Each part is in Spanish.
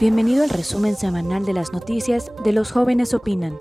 Bienvenido al resumen semanal de las noticias de Los Jóvenes Opinan.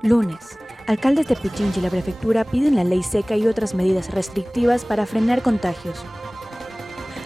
Lunes. Alcaldes de Pichincha y la prefectura piden la ley seca y otras medidas restrictivas para frenar contagios.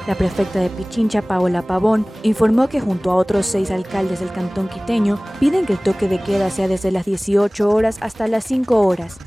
La prefecta de Pichincha, Paola Pavón, informó que junto a otros seis alcaldes del cantón quiteño piden que el toque de queda sea desde las 18 horas hasta las 5 horas,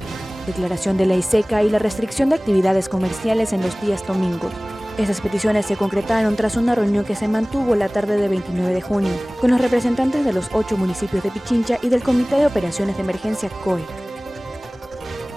declaración de ley seca y la restricción de actividades comerciales en los días domingos. Esas peticiones se concretaron tras una reunión que se mantuvo la tarde de 29 de junio con los representantes de los ocho municipios de Pichincha y del Comité de Operaciones de Emergencia COE.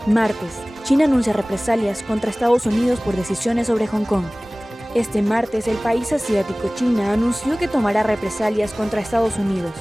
Martes, China anuncia represalias contra Estados Unidos por decisiones sobre Hong Kong. Este martes, el país asiático China anunció que tomará represalias contra Estados Unidos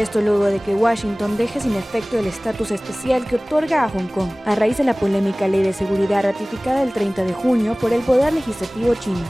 esto luego de que Washington deje sin efecto el estatus especial que otorga a Hong Kong, a raíz de la polémica ley de seguridad ratificada el 30 de junio por el Poder Legislativo chino.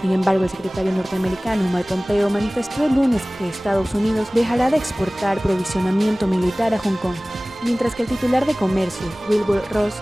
Sin embargo, el secretario norteamericano Mike Pompeo manifestó el lunes que Estados Unidos dejará de exportar provisionamiento militar a Hong Kong, mientras que el titular de comercio, Wilbur Ross,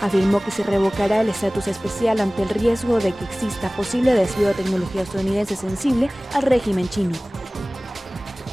afirmó que se revocará el estatus especial ante el riesgo de que exista posible desvío de tecnología estadounidense sensible al régimen chino.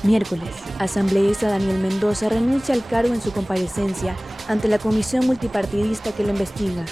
Miércoles, asambleísta Daniel Mendoza renuncia al cargo en su comparecencia ante la comisión multipartidista que lo investiga.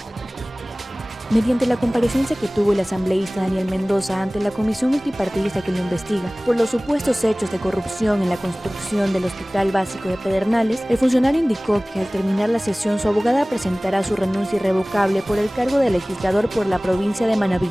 Mediante la comparecencia que tuvo el asambleísta Daniel Mendoza ante la comisión multipartidista que lo investiga por los supuestos hechos de corrupción en la construcción del Hospital Básico de Pedernales, el funcionario indicó que al terminar la sesión su abogada presentará su renuncia irrevocable por el cargo de legislador por la provincia de Manabí.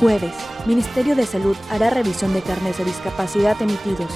Jueves, Ministerio de Salud hará revisión de carnes de discapacidad emitidos.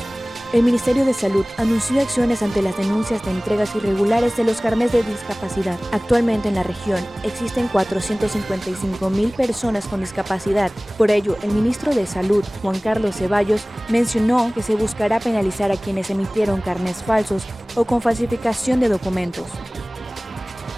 El Ministerio de Salud anunció acciones ante las denuncias de entregas irregulares de los carnes de discapacidad. Actualmente en la región existen 455 mil personas con discapacidad. Por ello, el ministro de Salud, Juan Carlos Ceballos, mencionó que se buscará penalizar a quienes emitieron carnes falsos o con falsificación de documentos.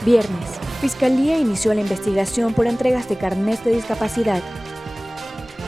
Viernes, Fiscalía inició la investigación por entregas de carnes de discapacidad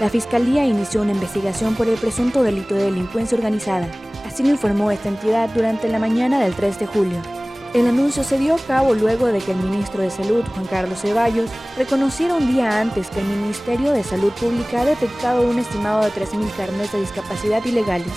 la Fiscalía inició una investigación por el presunto delito de delincuencia organizada. Así lo informó esta entidad durante la mañana del 3 de julio. El anuncio se dio a cabo luego de que el ministro de Salud, Juan Carlos Ceballos, reconociera un día antes que el Ministerio de Salud Pública ha detectado un estimado de 13.000 carnes de discapacidad ilegales,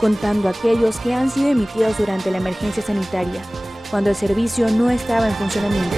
contando aquellos que han sido emitidos durante la emergencia sanitaria, cuando el servicio no estaba en funcionamiento.